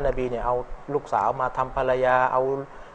นบีเนี่ยเอาลูกสาวมาทำภรรยาเอา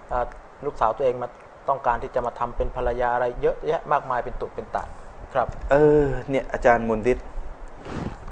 เอ่อลูกสาวตัวเองมาต้องการที่จะมาทำเป็นภรรยาอะไรเยอะแยะมากมายเป็นตุเป็นตะครับ เออเนี่ยอาจารย์มุนติด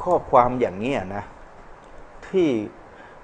ข้อความอย่างนี้ยนะ ที่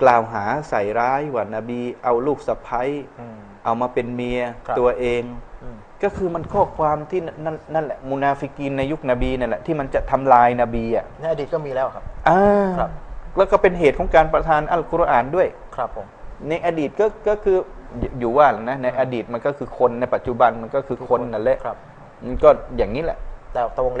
กล่าวหาใส่ร้ายว่านบี เอาลูกสะพ้ยอืมเอามาเป็นเมียครับตัวเองอืมก็คือมันข้อความที่นั่นนั่นแหละมุนาฟิกีนในยุคนบีนั่นแหละที่มันจะทำลายนบีอะในอดีตก็มีแล้วครับอ่าครับ แล้วก็เป็นเหตุของการประทานอัลกุรอานด้วยครับผมในอดีตก็ก็คืออยู่อยู่ว่าแหละนะในอดีตมันก็คือคนในปัจจุบันมันก็คือคนนั่นแหละครับมันก็อย่างนี้แหละ แต่ตวงเ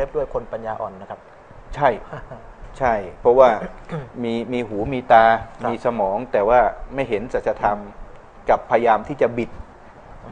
ล็บด้วยคนปัญญาอ่อนนะครับ ใช่ใช่ เพราะว่ามีมีหูมีตาครับมีสมอง แต่ว่าไม่เห็นสัจธรรมกับพยายามที่จะบิด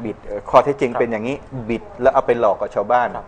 บิดเอ่อข้อเท็จจริงครับเป็นอย่างนี้ บิดแล้วเอาไปหลอกกับชาวบ้านครับ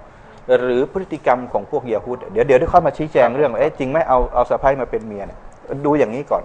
หรือพฤติกรรมของพวกยาฮูดเดี๋ยวเดี๋ยวได้ค่อยมาชี้แจงครับเรื่องว่าเอ๊ะจริงไหมเอาเอาสะพ้ายมาเป็นเมียเนี่ย ดูอย่างนี้ก่อน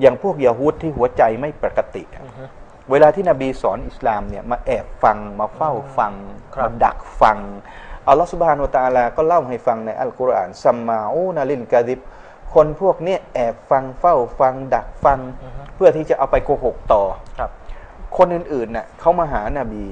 อย่างพวกยาฮูดที่หัวใจไม่ปกติอะอือฮึเวลาที่นบีสอนอิสลามเนี่ยมาแอบฟังมาเฝ้าฟังครับมาดักฟังอัลลอฮฺสุบฮานุวะตะอาลาก็เล่าให้ฟังในอัลกุรอานซัมมาอูนาลินกาดิบคนพวกเนี้ยแอบฟังเฝ้าฟัง ดักฟังอือฮึเพื่อที่จะเอาไปโกหกต่อครับ คนอื่นๆน่ะเขามาหานาบี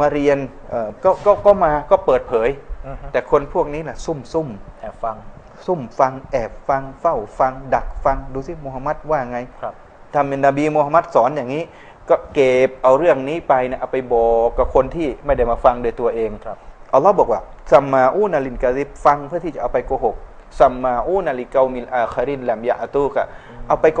มาเรียนเอ่อก็ก็ก็มาก็เปิดเผยอือฮึแต่คนพวกนี้น่ะซุ่มซุ่มแอบฟัง ซุ่มฟังแอบฟังเฝ้าฟัง ดักฟังดูสิมุฮัมมัดว่าไงครับถ้าเป็นนบีมูฮัมมัดสอนอย่างนี้ ก็เก็บเอาเรื่องนี้ไปนะเอาไปบอกกับคนที่ไม่ได้มาฟังโดยตัวเองครับอัลลอฮ์บอกว่าซัมมาอูนาลินกาซิบฟังเพื่อที่จะเอาไปโกหกซัมมาอูนาลิเกามิลอาคารินแลมยาอะตูกะเอาไปโก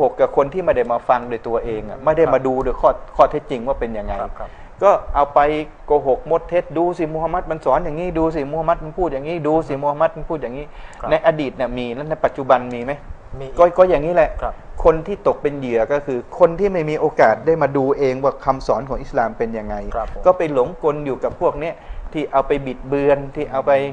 หกกับคนที่ไม่ได้มาฟังโดยตัวเองอะไม่ได้มาดูโดยข้อข้อเท็จจริงว่าเป็นยังไงครับครับ ก็เอาไปโกหกมดเท็จดูสิมูฮัมมัดมันสอนอย่างนี้ดูสิมูฮัมมัดมันพูดอย่างนี้ดูสิมูฮัมมัดมันพูดอย่างนี้ครับในอดีตเนี่ยมีแล้วในปัจจุบันมีไหมมีก็ก็อย่างนี้แหละครับคนที่ตกเป็นเหยื่อก็คือ คนที่ไม่มีโอกาสได้มาดูเองว่าคำสอนของอิสลามเป็นยังไงครับผมก็ไปหลงกลอยู่กับพวกเนี้ยที่เอาไปบิดเบือนที่เอาไป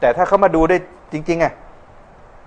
แต่ถ้าเขามาดูได้จริงๆอะ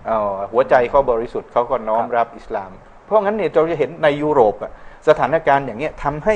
อ๋อหัวใจเขาบริสุทธิ์เขาก็น้อมรับอิสลาม เพราะงั้นเนี่ยเราจะเห็นในยุโรปอะ สถานการณ์อย่างเงี้ยทำให้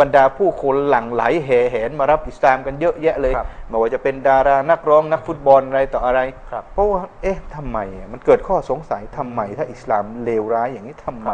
บรรดาผู้คนหลั่งไหลแห่แหนมารับอิสลามกันเยอะแยะเลยครับไม่ว่าจะเป็นดารานักร้องนักฟุตบอลอะไรต่ออะไร ครับ เพราะว่าเอ๊ะทำไมอะมันเกิดข้อสงสัยทำไม ถ้าอิสลามเลวร้ายอย่างนี้ทำไม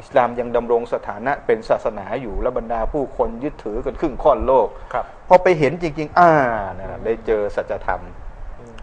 อิสลามยังดำรงสถานะเป็นศาสนาอยู่และบรรดาผู้คนยึดถือกันครึ่งค่อนโลก ครับ พอไปเห็นจริง ๆ อ่านั่นน่ะได้เจอสัจธรรม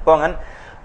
เพราะงั้น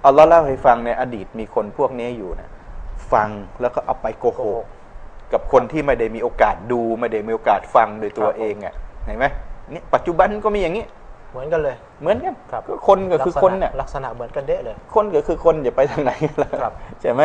อัลลอฮ์เล่าให้ฟังในอดีตมีคนพวกนี้อยู่นะ ฟังแล้วก็เอาไปโกหกกั บคนที่ไม่ได้มีโอกาสดู ไม่ได้มีโอกาสฟังโดยตัวครับผมเองอะเห็นไหมเนี่ยปัจจุบันก็มีอย่างนี้ เหมือนกันเลย เหมือนกันครับก็คนก็คือคนเนี่ยลักษณะเหมือนกันเดะเลย คนก็คือคนอย่าไปทางไหนล่ะครับใช่ไหม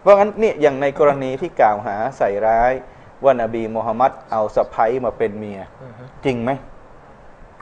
เพราะงั้นเนี่ยอย่างในกรณีที่กล่าวหาใส่ร้ายว่านบีมูฮัมมัดเอาสะพ้ยมาเป็นเมียอือฮึจริงไหม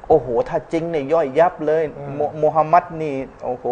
โอ้โห ถ้าจริงเนี่ยย่อยยับเลยอืมโมมูฮัมมัดนี่ โอ้โห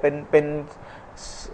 เป็นเป็น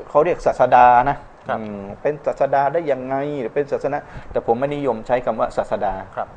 เขาเรียกศาสดานะครับอืม เป็นศาสดาได้ยังไงหรือเป็นศาสนา แต่ผมไม่นิยมใช้คำว่าศาสดาครับ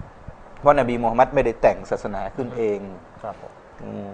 เพราะนบีมูฮัมมัดไม่ได้แต่งศาสนาขึ้นเองครับผมอืม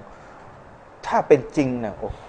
ถ้าเป็นจริงนะโอ้โห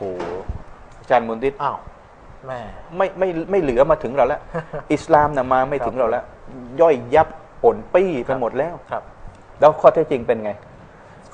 อาจารย์มุนติดอ้าวแม่ไม่ไม่ไม่เหลือมาถึงเราแล้ว อิสลามนะมาไม่ถึงครับเราแล้ว ย่อยยับป่นปี้ไปครับหมดแล้วครับ แล้วข้อเท็จจริงเป็นไง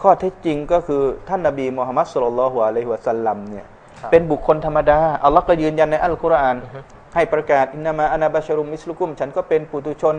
ข้อเท็จจริงก็คือท่านนบีมูฮัมมัดสุลลัลลอฮุอะลัยฮิวะสัลลัมเนี่ยครับเป็นบุคคลธรรมดาอัลลอฮ์ก็ยืนยันในอัลกุรอานอือฮึ ให้ประกาศอินนามาอานาบาชารุมมิสลุกุม ฉันก็เป็นปุถุชน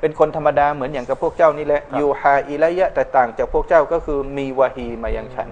เป็นคนธรรมดาเหมือนอย่างกับพวกเจ้านี่แหละครับยูฮาอิไลยะแต่ต่างจากพวกเจ้าก็คือมีวาฮีมายังฉัน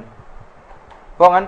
เพราะงั้น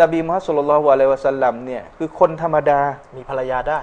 นบีมุฮัมมัดสุลลัลลอฮุอะลัยฮิวะสัลลัมเนี่ยคือคนธรรมดามีภรรยาได้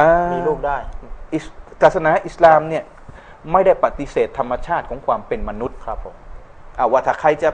อ่ามีลูกได้อิสศาสนาอิสลามเนี่ยไม่ได้ปฏิเสธธรรมชาติของความเป็นมนุษย์ครับผมเอาว่าถ้าใครจะ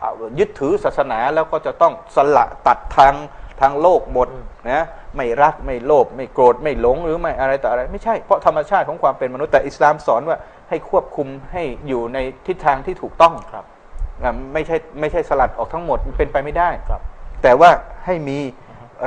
เอายึดถือศาสนาแล้วก็จะต้องสละตัดทาง ทางโลกหมดอืมนะไม่รักไม่โลภไม่โกรธไม่หลงหรือไม่อะไรต่ออะไร ไม่ใช่เพราะธรรมชาติของความเป็นมนุษย์แต่อิสลามสอนว่าให้ควบคุมให้อยู่ในทิศทางที่ถูกต้องครับอะไม่ใช่ไม่ใช่สลัดออกทั้งหมดมันเป็นไปไม่ได้ครับ แต่ว่าให้มี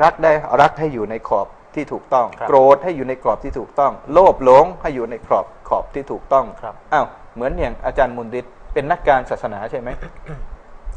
รักได้รักให้อยู่ในขอบที่ถูกต้องครับโกรธให้อยู่ในกรอบที่ถูกต้อง โลภหลงให้อยู่ในกรอบขอบที่ถูกต้องครับอ้าวเหมือนอย่างอาจารย์มุนดิตเป็นนักการศาสนาใช่ไหม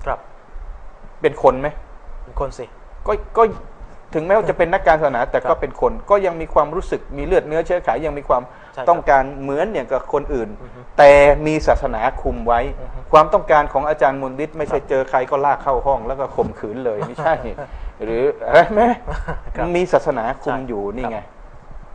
ครับ เป็นคนไหมเป็นคนสิ ก็ก็ถึงแม้ว่าจะเป็นนักการศาสนาแต่ครัก็บเป็นคนก็ยังมีความรู้สึกมีเลือดเนื้อเชื้อไขยังมีความใช่ครับต้องการเหมือนอย่างกับคนอื่นอือฮึแต่มีศาสนาคุมไว้อือฮึความต้องการของอาจารย์มุนดิตไม่ใช่เจอใครก็ลากเข้าห้อง แล้วก็ข่มขืนเลยไม่ใช่ หรือเอ้ยไหมครับมีศาสนาคุมใช่อยู่นี่ครับไง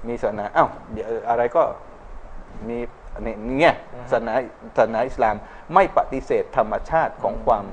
มีศาสนาอ้าวเดี๋ยวอะไรก็มีเนี่ยเนี่ยศาสนาศาสนาอิสลามไม่ปฏิเสธธรรมชาติของความ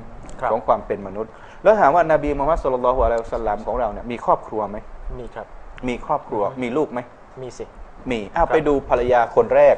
ครับของความเป็นมนุษย์ แล้วถามว่านาบีมุฮัมมัดสุลลัลลอฮุอะลัยฮิวะสัลลัมของเราเนี่ยมีครอบครัวไหมมีครับ มีครอบครัวมีลูกไหมมีสิมีอ้าวครับไปดูภรรยาคนแรก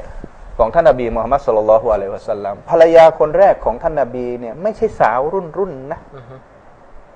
ของท่านนบีมุฮัมมัดสุลลัลลอฮุอะลัยฮิวะสัลลัมภรรยาคนแรกของท่านนบีเนี่ยไม่ใช่สาวรุ่นรุ่นๆนะอือฮึ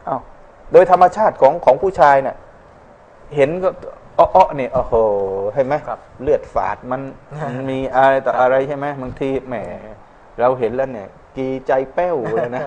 อ้าวโดยธรรมชาติของของผู้ชายเนี่ยเห็นก็อ้อๆเนี่ยโอ้โหเห็นไหมครับเลือดฝาดมันมันมีอะไรต่ออะไรใช่ไหมบางทีแหม เราเห็นแล้วเนี่ย กีใจแป้วเลยนะ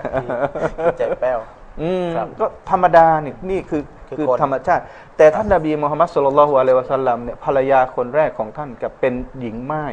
ใจแป้ว อืมครับก็ธรรมดานี่นี่คือคือคือคน ธรรมชาติ แต่ท่านนบีมุฮัมมัดสุลลัลลอฮุอะลัยฮิวะสัลลัมเนี่ยภรรยาคนแรกของท่านกับเป็นหญิงไม้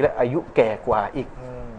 และอายุแก่กว่าอีกอืม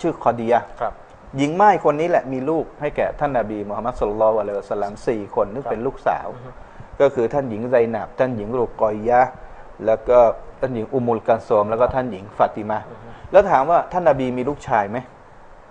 ชื่อคอดียะห์ ครับ หญิงไม้คนนี้แหละมีลูกให้แก่ท่านนาบีมุฮัมมัดสุลลัลลอฮุอะลัยฮิวะสัลลัมสี่คนนึกเป็นลูกสาว ก็คือท่านหญิงไซนับท่านหญิงรุกอยยะห์แล้วก็ท่านหญิงอุมุลกันโซม แล้วก็ท่านหญิงฟาติมาแล้วถามว่าท่านนาบีมีลูกชายไหม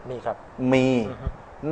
มีครับ มี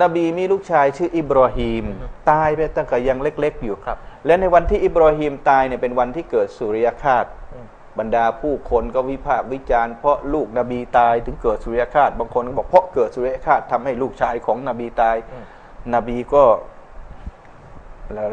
นบีมีลูกชายชื่ออิบรอฮีมตายไปตั้งแต่ยังเล็ก ๆ อยู่ครับ และในวันที่อิบรอฮีมตายเนี่ยเป็นวันที่เกิดสุริยคราสอืมบรรดาผู้คนก็วิพากษ์วิจารณ์เพราะลูกนบีตายถึงเกิดสุริยคราสบางคนก็บอกเพราะเกิดสุริยคราสทำให้ลูกชายของนบีตายอืมนบีก็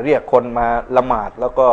เรียกคนมาละหมาดแล้วก็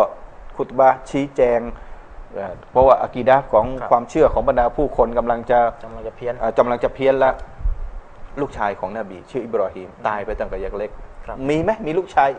คุตบะห์ชี้แจงเอ่อเพราะว่าอากีดะห์ของครับความเชื่อของบรรดาผู้คนกำลังจะกำลังจะเพี้ยนเอ่อกำลังจะเพี้ยนละ ลูกชายของนบี ชื่ออิบรอฮีมตายไปตั้งแต่ยังเล็กครับมีไหมมีลูกชาย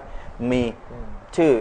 มีอืมชื่อ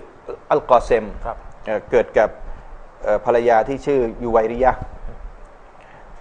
อัลกอเซมครับเอ่อเกิดกับเอ่อภรรยาที่ชื่อยูไวริยะห์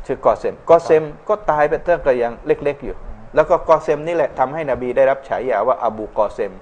ชื่อกอเซมกอเซมก็ตายไปตั้งแต่ยังเล็ก ๆ อยู่ แล้วก็กอเซมนี่แหละทำให้นบีได้รับฉายาว่าอบูกอเซม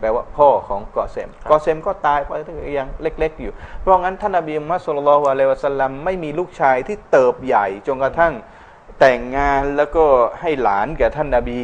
แปลว่าพ่อของกอเซมครับกอเซมก็ตายไปตั้งแต่ยังเล็ก ๆ อยู่ เพราะงั้นท่านนบีมุฮัมมัดสุลลัลลอฮุอะลัยฮิวะสัลลัมไม่มีลูกชายที่เติบใหญ่จนกระทั่ง แต่งงานแล้วก็ให้หลานแก่ท่านนบี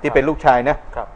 ที่เป็นลูกชายนะครับ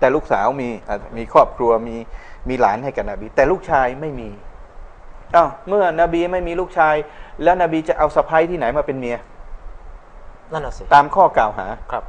แต่ลูกสาวมีอะมีครอบครัวมีมีหลานให้กับนบี แต่ลูกชายไม่มีอ้าวเมื่อนบีไม่มีลูกชาย แล้วนบีจะเอาสะพ้ยที่ไหนมาเป็นเมียนั่นน่ะสิตามข้อกล่าวหาครับ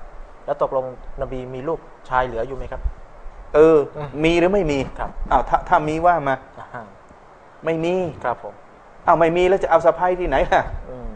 แล้วตกลงนบีมีลูกชายเหลืออยู่ไหมครับ เอออืมมีหรือไม่มีครับอ้าวถ้าถ้ามีว่ามาอ่าฮะไม่มีครับผมอ้าวไม่มีแล้วจะเอาสะพ้ยที่ไหนล่ะอืม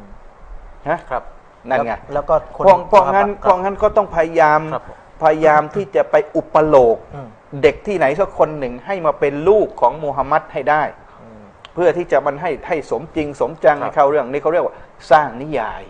ฮะครับ นั่นไงแล้วแล้วก็คนเพราะเพราะงั้นคเพรับราะงั้นก็ต้องพยายามครับผมพยายามที่จะไปอุปโลกอืมเด็กที่ไหนสักคนหนึ่งให้มาเป็นลูกของมูฮัมมัดให้ได้อืมเพื่อที่จะมันให้ให้สมจริงสมจังครับในเข้าเรื่องนี้เขาเรียกว่า สร้างนิยาย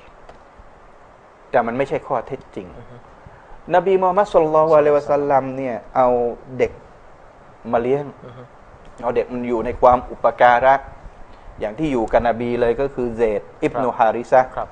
แต่มันไม่ใช่ข้อเท็จจริง นบีมูฮัมมัดสุลลัลอะลัยฮิวะสัลลัมเนี่ยเอาเด็กมาเลี้ยงอือฮึเอาเด็กมันอยู่ในความอุปการะอย่างที่อยู่กับนบีเลยก็คือเซดอิบนุฮาริซะห์ครับ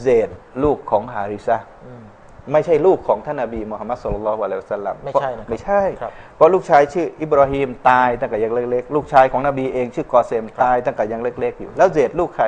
เซดลูกของฮาริซะห์อืมไม่ใช่ลูกของท่านนบีมุฮัมมัดสุลลัลอะลัยฮิวะสัลลัมไม่ใช่นะครับไม่ใช่ครับเพราะลูกชายชื่ออิบราฮิมตายตั้งแต่ยังเล็กๆ ลูกชายของนบีเองชื่อกอเซมตายตั้งแต่ยังเล็ก ๆ อยู่ แล้วเซดลูกใคร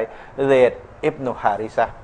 เซดอิบนุฮาริซะห์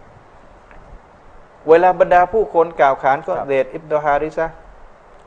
เวลาบรรดาผู้คนกล่าวขานก็ครับเซดอิบนุฮาริซะห์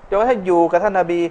จนกระทั่งอยู่กับท่านนบี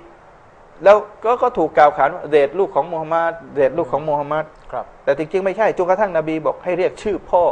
แล้วก็ก็ถูกกล่าวขานว่าเซดลูกของมูฮัมมัดเซดลูกของมูฮัมมัดครับแต่จริงๆไม่ใช่จนกระทั่งนบีบอกให้เรียกชื่อพ่อ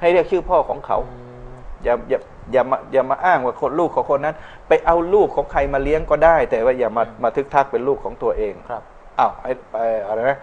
ให้เรียกชื่อพ่อของเขาอืมอย่าอย่าอย่ามาอย่ามาอ้างว่าคนลูกของคนนั้น ไปเอาลูกของใครมาเลี้ยงก็ได้ แต่ว่าอย่ามามาทึกทักเป็นลูกของตัวเองครับอ้าวไอ้ไอ้อะไรนะ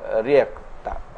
เอ่อเรียก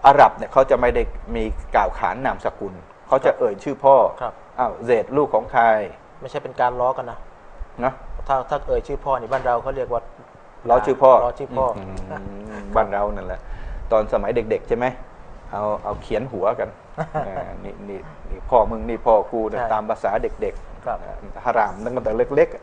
อาหรับเนี่ยเขาจะไม่ได้มีกล่าวขานนามสกุล เขาจะเอ่ยชื่อพ่อครับอ้าวเซดลูกของใครไม่ใช่เป็นการล้อกันนะนะถ้าถ้าเอ่ยชื่อพ่อนี่บ้านเราเขาเรียกว่าล้อชื่อพ่อล้อชื่อพ่ออมบ้านเรานั่นแหละ ตอนสมัยเด็ก ๆ ใช่ไหม เอาเอาเขียนหัวกันอ่านี่นี่นี่พ่อมึงนี่พ่อกูเนี่ยใช่ตามภาษาเด็กครับๆอ่าฮารามตั้งแต่เล็กๆอะ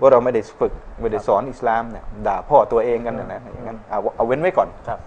ว่าเราไม่ได้ฝึกไม่ได้สอนอิสลามเนี่ยด่าพ่อตัวเองกันนะนะอย่างนั้นเอาเอาเว้นไว้ก่อนครับ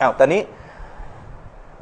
อ้าวตอนนี้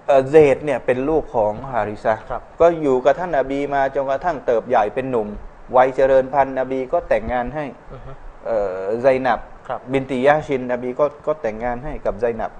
เอ่อเซดเนี่ยเป็นลูกของฮาริซะห์ครับก็อยู่กับท่านนาบีมาจนกระทั่งเติบใหญ่เป็นหนุ่ม วัยเจริญพันธุ์นบีก็แต่งงานให้อือฮึเอ่อไซนับครับบินติยาชินนบีก็ก็แต่งงานให้กับไซนับ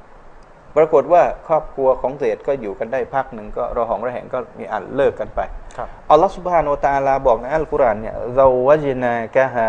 ปรากฏว่าครอบครัวของเซดก็อยู่กันได้พักหนึ่งก็รอหองระแหงก็มีอันเลิกกันไปครับอัลลอฮฺสุบฮานาอัลตะอาลาบอกในอัลกุรอานเนี่ยเราวะจนากะฮา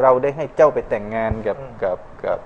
เราได้ให้เจ้าไปแต่งงานกับอืมกับกับ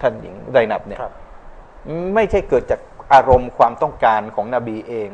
ท่านหญิงไซนับเนี่ยครับไม่ใช่เกิดจากอารมณ์ความต้องการของนบีเอง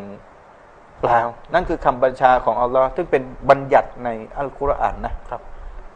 เปล่านั่นคือคำบัญชาของอัลลอฮ์ซึ่งเป็นบัญญัติในอัลกุรอานนะครับ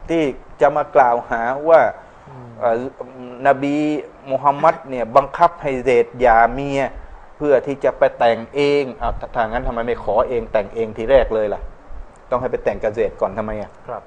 ที่จะมากล่าวหาว่าเอ่อ นบีมุฮัมมัดเนี่ยบังคับให้เซดหยาเมีย เพื่อที่จะไปแต่งเองเอาถ้าทางนั้นทำไมไม่ขอเองแต่งเองทีแรกเลยล่ะ ต้องให้ไปแต่งเกษตรก่อนทำไมอะครับ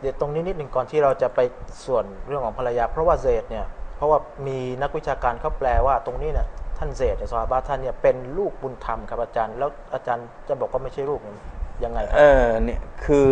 เดี๋ยวตรงนี้นิดหนึ่งก่อนที่เราจะไปส่วนเรื่องของภรรยา เพราะว่าเซดเนี่ยเพราะว่ามีนักวิชาการเขาแปลว่าตรงนี้เนี่ยท่านเซดเนี่ยซอฮาบะห์ท่านเนี่ยเป็นลูกบุญธรรมครับอาจารย์ แล้วอาจารย์จะบอกว่าไม่ใช่ลูกเนี่ยยังไงครัเอบอเนี่ยคือ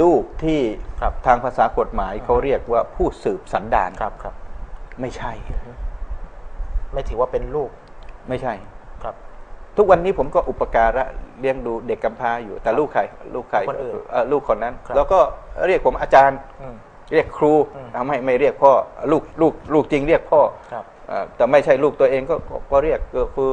ลูกที่ครับทางภาษากฎหมายเขาเรียกว่าผู้สืบสันดานครับครับ ไม่ใช่ ไม่ถือว่าเป็นลูก ไม่ใช่ครับ ทุกวันนี้ผมก็อุปการะเลี้ยงดูเด็กกำพร้าอยู่ แต่ลูกใครลูกใครคนอื่นเอ่อลูกคนนั้นครับแล้วก็เรียกผมอาจารย์อืมเรียกครูอืมทำให้ไม่เรียกพ่อ ลูกลูกลูกจริงเรียกพ่อครับเอ่อแต่ไม่ใช่ลูกตัวเองก็ก็ก็เรียกก็คือ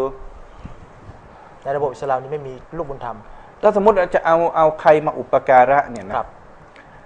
ในระบบอิสลามนี่ไม่มีลูกบุญธรรม ถ้าสมมติเราจะเอาเอาใครมาอุปการะเนี่ยนะครับ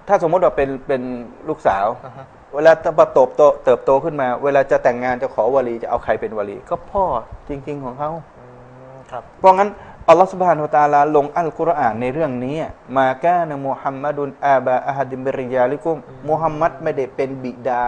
ถ้าสมมติว่าเป็นเป็นลูกสาว อ่าฮะ เวลาเติบโตโตเติบโตขึ้นมา เวลาจะแต่งงานจะขอวลีจะเอาใครเป็นวลี ก็พ่อจริง ๆ ของเขา อืมครับ เพราะงั้น อัลลอฮฺสุบฮานาอัลลอฮฺตะอาลา ลงอัลกุรอานในเรื่องนี้ มากานะมุฮัมมัดุนอาบาอะฮัดิมบิริยาลิกุมมุฮัมมัดไม่ได้เป็นบิดา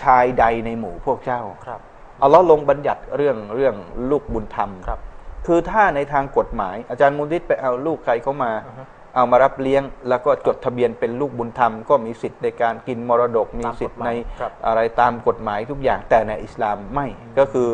ชายใดในหมู่พวกเจ้า ครับ อัลลอฮ์ลงบัญญัติเรื่องเรื่องลูกบุญธรรม ครับ คือถ้าในทางกฎหมาย อาจารย์มุนิดไปเอาลูกใครเขามาอือฮึเอามารับเลี้ยง แล้วก็จดทะเบียนเป็นลูกบุญธรรม ก็มีสิทธิ์ในการกินมรดกมีสิทธิ์ในครับอะไรตามกฎหมายทุกอย่างแต่ในอิสลามไม่ก็คือ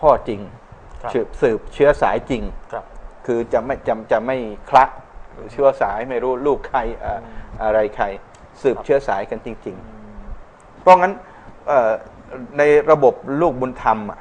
พ่อจริงครับสืบสืบเชื้อสายจริงครับคือจะไม่จำจะไม่คละเชื้อสายไม่รู้ลูกใครเอ่ออะไรใคร สืบเชื้อสายกันจริง ๆ เพราะงั้นเอ่อในระบบลูกบุญธรรมอะ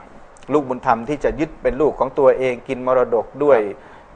ลูกบุญธรรมที่จะยึดเป็นลูกของตัวเองกินมรดกด้วย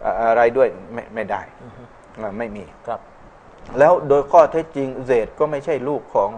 เอ่ออะไรด้วยไม่ไม่ได้อ่าไม่มีครับ แล้วโดยข้อเท็จจริงเซดก็ไม่ใช่ลูกของ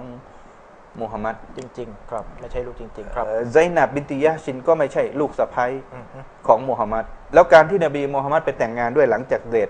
มูฮัมหมัดจริง ๆ ครับ ไม่ใช่ลูกจริง ๆ ครับเอ่อไซนับบินติยะห์ชินก็ไม่ใช่ลูกสะใภ้อือฮึของมูฮัมหมัดแล้วการที่นบีมูฮัมหมัดไปแต่งงานด้วยหลังจากเซด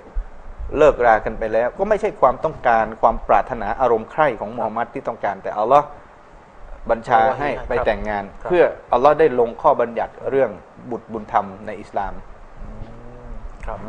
เลิกรากันไปแล้ว ก็ไม่ใช่ความต้องการความปรารถนาอารมณ์ใคร่ของมูฮัมหมัดที่ต้องการแต่อัลลอฮ์ บัญชาให้ไปแต่งงานครับเพื่ออัลลอฮ์ได้ลงข้อบัญญัติเรื่องบุตรบุญธรรมในอิสลามอืมครับ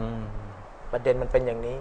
ประเด็นมันเป็นอย่างนี้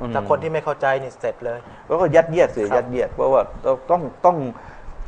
อืมแต่คนที่ไม่เข้าใจนี่เสร็จเลยแล้วก็ยัดเยียดสื่อครับยัดเยียดเพราะว่าต้องต้องต้อง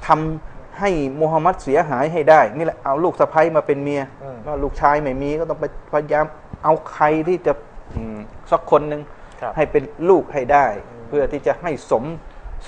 ทำให้มูฮัมหมัดเสียหายให้ได้ นี่แหละเอาลูกสะใภ้มาเป็นเมียอืมก็ลูกชายไม่มีก็ต้องไปพยายามเอาใครที่จะอืมสักคนหนึ่งครับให้เป็นลูกให้ได้ เพื่อที่จะให้สม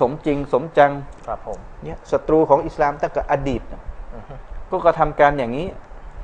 สมจริงสมจังครับผมเนี่ยศัตรูของอิสลามตั้งแต่อดีตน่ะอือฮึก็กระทำการอย่างนี้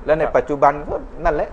และในครับปัจจุบันก็นั่นแหละ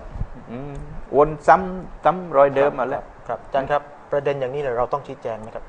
อืมวนซ้ำซ้ำรอยเดิมมาแล้วครับอาจารย์ครับประเด็นอย่างนี้เนี่ยเราต้องชี้แจงไหมครับ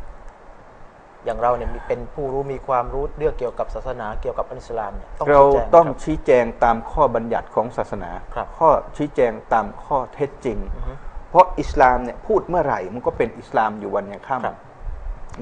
อย่างเราเนี่ยมีเป็นผู้รู้มีความรู้เรื่องเกี่ยวกับศาสนาเกี่ยวกับอัลอิสลามเนี่ยต้องเราชี้แจงไหมต้องครับชี้แจงตามข้อบัญญัติของศาสนาครับข้อชี้แจงตามข้อเท็จจริงอือฮึเพราะอิสลามเนี่ยพูดเมื่อไหร่มันก็เป็นอิสลามอยู่วันยังครับค่ำ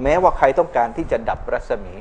แม้ว่าใครต้องการที่จะดับรัศมี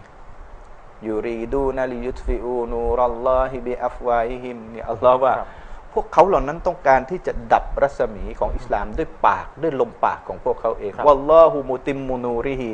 ยูรีดูนาลิยุตฟิอูนูรัลลอฮิบิอัฟวาฮิฮิมเนี่ยอัลลอฮ์ว่าครับพวกเขาเหล่านั้นต้องการที่จะดับรัศมีของอิสลามด้วยปากด้วยลมปากของพวกเขาเองครับวัลลอฮุมุติมมูนูริฮี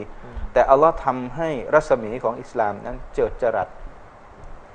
แต่อัลลอฮ์ทำให้รัศมีของอิสลามนั้นเจิดจรัส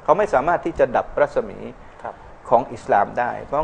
เขาไม่สามารถที่จะดับรัศมีครับของอิสลามได้ เพราะ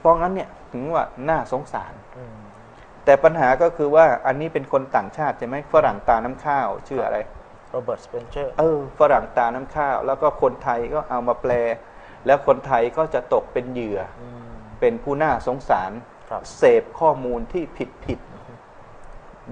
เพราะงั้นเนี่ยถึงว่าน่าสงสารอืม แต่ปัญหาก็คือว่าอันนี้เป็นคนต่างชาติใช่ไหมฝรั่งตาน้ำข้าวชื่ออะไรโรเบิร์ตสเปนเชอร์เออฝรั่งตาน้ำข้าว แล้วก็คนไทยก็เอามาแปล แล้วคนไทยก็จะตกเป็นเหยื่ออืมเป็นผู้น่าสงสารครับเสพข้อมูลที่ผิดผิด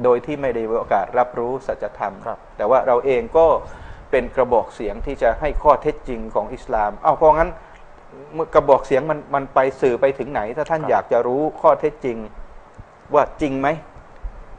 โดยที่ไม่ได้มีโอกาสรับรู้สัจธรรมครับแต่ว่าเราเองก็เป็นกระบอกเสียงที่จะให้ข้อเท็จจริงของอิสลามอ้าวเพราะงั้นเมื่อกระบอกเสียงมันมันไปสื่อไปถึงไหน ถ้าท่านครับอยากจะรู้ข้อเท็จจริง ว่าจริงไหม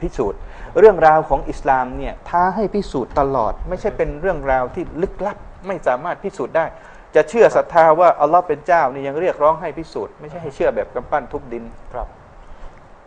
พิสูจน์ เรื่องราวของอิสลามเนี่ยท้าให้พิสูจน์ตลอด ไม่ใช่เป็นเรื่องราวที่ลึกลับ ไม่สามารถพิสูจน์ได้ จะเชื่อศรัทธาว่าอัลลอฮ์เป็นเจ้านี่ยังเรียกร้องให้พิสูจน์ไม่ใช่ให้เชื่อแบบกำปั้นทุบดินครับ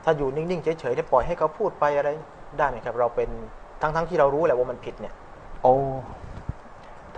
ถ้าอยู่นิ่งๆเฉยๆได้ปล่อยให้เขาพูดไปอะไรได้ไหมครับ เราเป็นทั้งๆที่เรารู้แหละว่ามันผิดเนี่ย โอ้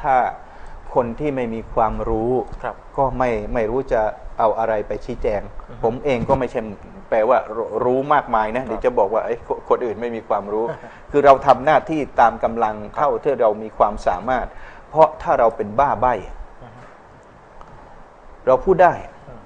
ถ้า คนที่ไม่มีความรู้ครับก็ไม่ไม่รู้จะเอาอะไรไปชี้แจง ผมเองก็ไม่ใช่แปลว่ารู้รู้มากมายนะเดี๋ยวจะบอกว่าไอ้ยคนคนอื่นไม่มีความรู้ คือเราทำหน้าที่ตามกำลังเท่าที่เรามีความสามารถ เพราะถ้าเราเป็นบ้าใบเราพูดได้อืม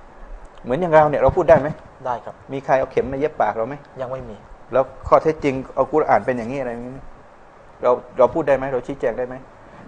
เหมือนอย่างเราเนี่ยเราพูดได้ไหมได้ครับ มีใครเอาเข็มมาเย็บปากเราไหมยังไม่มี แล้วข้อเท็จจริงเอากุรอานเป็นอย่างนี้อะไรอย่างนี้เราเราพูดได้ไหมเราชี้แจงได้ไหม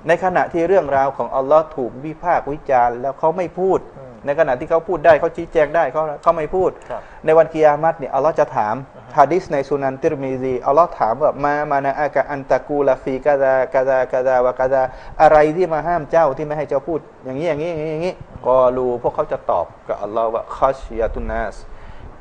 ในขณะที่เรื่องราวของอัลลอฮ์ถูกวิพากษ์วิจารณ์แล้วเขาไม่พูดอืมในขณะที่เขาพูดได้เขาชี้แจงได้เขาเขาไม่พูดครับในวันกิยามัตเนี่ยอัลลอฮ์จะถามฮะดิษในสุนันติรมิซีอัลลอฮ์ถามว่ามามานะอากะอันตะกูลาฟีกะดากะดากะดาวะกะดาอะไรที่มาห้ามเจ้าที่ไม่ให้เจ้าพูด อย่างนี้อย่างนี้อย่างนี้อย่างนี้กอลูพวกเขาจะตอบกับอัลลอฮ์ว่าคอชยาตุนัส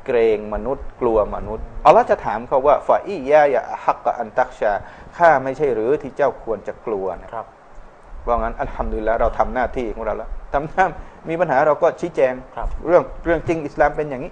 เกรงมนุษย์กลัวมนุษย์อัลลอฮ์จะถามเขาว่าฟาอียายะฮักกะอันตักชาข้าไม่ใช่หรือที่เจ้าควรจะกลัวนะครับ เพราะงั้นอัลฮัมดุลิลละเราทำหน้าที่ของเราแล้วทำหน้ามีปัญหาเราก็ชี้แจงครับเรื่องเรื่องจริงอิสลามเป็นอย่างนี้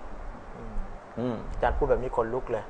อืมอืมอาจารย์พูดแบบนี้คนลุกเลย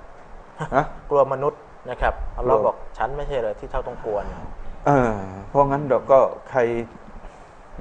ฮะกลัวมนุษย์นะครับอัลลอฮ์กลัวบอกฉันไม่ใช่เลยที่เท่าต้องกลัวเนี่ยเออเพราะงั้นเราก็ใคร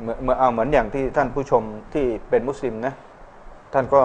เมื่อเมื่อเอาเหมือนอย่างที่ท่านผู้ชมที่เป็นมุสลิมนะ ท่านก็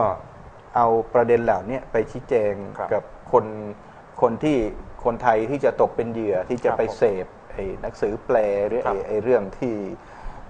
เอาประเด็นเหล่านี้ไปชี้แจงครับกับคนคนที่คนไทยที่จะตกเป็นเหยื่อที่จะครับไปผมเสพ ไอ้หนังสือแปลหรือครัไอ้บไอ้เรื่องที่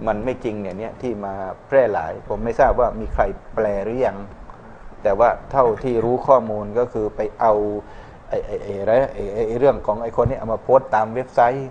มันไม่จริงเนี่ยเนี่ยที่มาแพร่หลาย ผมไม่ทราบว่ามีใครแปลหรือยัง แต่ว่าเท่าที่รู้ข้อมูลก็คือไปเอาไอ้ไอ้ไอ้อะไรนะไอ้ไอ้ไอ้เรื่องของไอ้คนนี้เอามาโพสต์ตามเว็บไซต์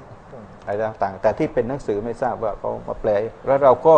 อะไรต่างๆ แต่ที่เป็นหนังสือไม่ทราบว่าเขามาแปล แล้วเราก็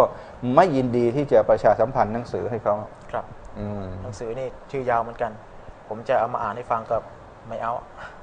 ไม่ยินดีที่จะประชาสัมพันธ์หนังสือให้เขาครับอืมหนังสือนี่ชื่อยาวเหมือนกัน ผมจะเอามาอ่านให้ฟังก็ไม่เอาเอ่อครับ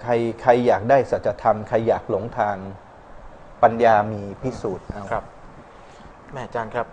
ใครใครอยากได้สัจธรรม ใครอยากหลงทางปัญญามีพิสูจน์เอาครับแม่อาจารย์ครับ